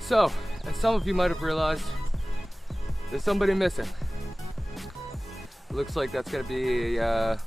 So, as some of you might have realized, there's somebody missing. Looks like that's gonna be a uh,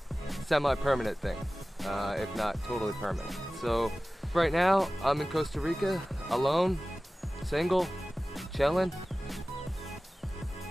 semi-permanent thing, uh, if not totally permanent. So, right now, I'm in Costa Rica, alone, single, chilling.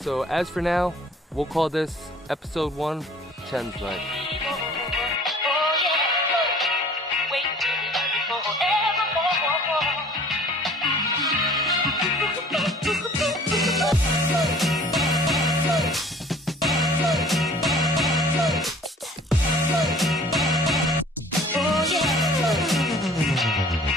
So, as for now, we'll call this episode one, Chen's Night.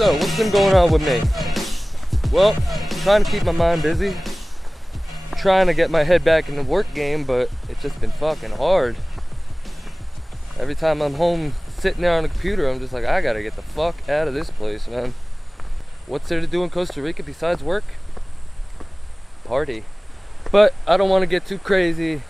So, what's been going on with me? Well, trying to keep my mind busy. Trying to get my head back in the work game, but it's just been fucking hard. Every time I'm home sitting there on the computer, I'm just like, I gotta get the fuck out of this place, man. What's there to do in Costa Rica besides work? Party. But I don't want to get too crazy.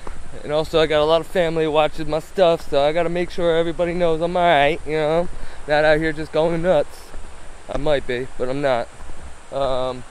And also, I got a lot of family watching my stuff, so I gotta make sure everybody knows I'm alright, you know? Not out here just going nuts. I might be, but I'm not. Um,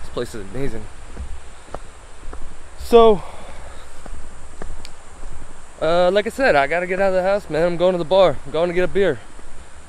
this place is amazing. So, uh, like I said, I gotta get out of the house, man. I'm going to the bar. I'm going to get a beer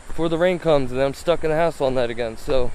before the rain comes, and then I'm stuck in the house all night again. So,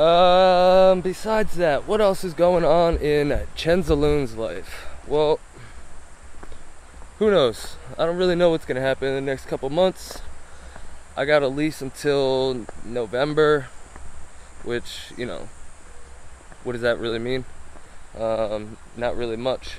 um, besides that, what else is going on in Chen Chenzaloon's life? Well, who knows? I don't really know what's gonna happen in the next couple months. I got a lease until November, which, you know, what does that really mean? Um, not really much.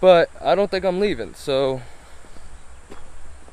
But I don't think I'm leaving, so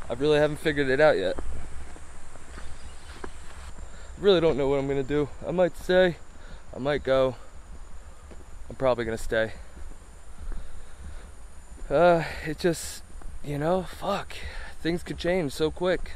I really haven't figured it out yet. Really don't know what I'm gonna do. I might stay, I might go. I'm probably gonna stay uh, it just, you know, fuck. Things could change so quick.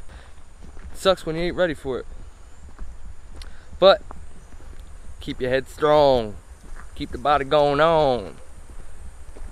It sucks when you ain't ready for it. But keep your head strong. Keep the body going on.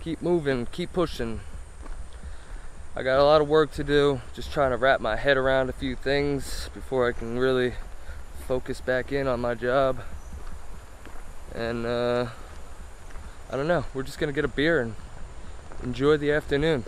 Keep moving, keep pushing. I got a lot of work to do, just trying to wrap my head around a few things before I can really focus back in on my job. And uh, I don't know, we're just gonna get a beer and enjoy the afternoon.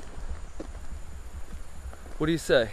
What do you say?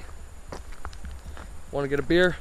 Want to get a beer?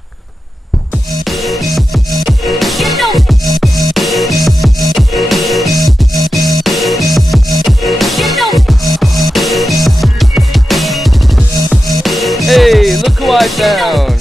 Hey, look who I found!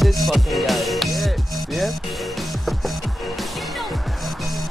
This fucking guy. Yeah? Yeah?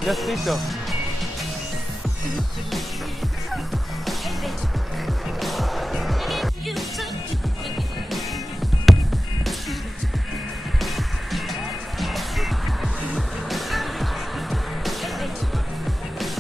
Yes,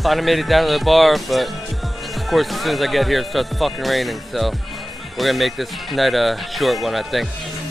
Finally made it down to the bar, but of course as soon as I get here it starts fucking raining, so we're gonna make this night a short one I think.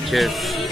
Cheers.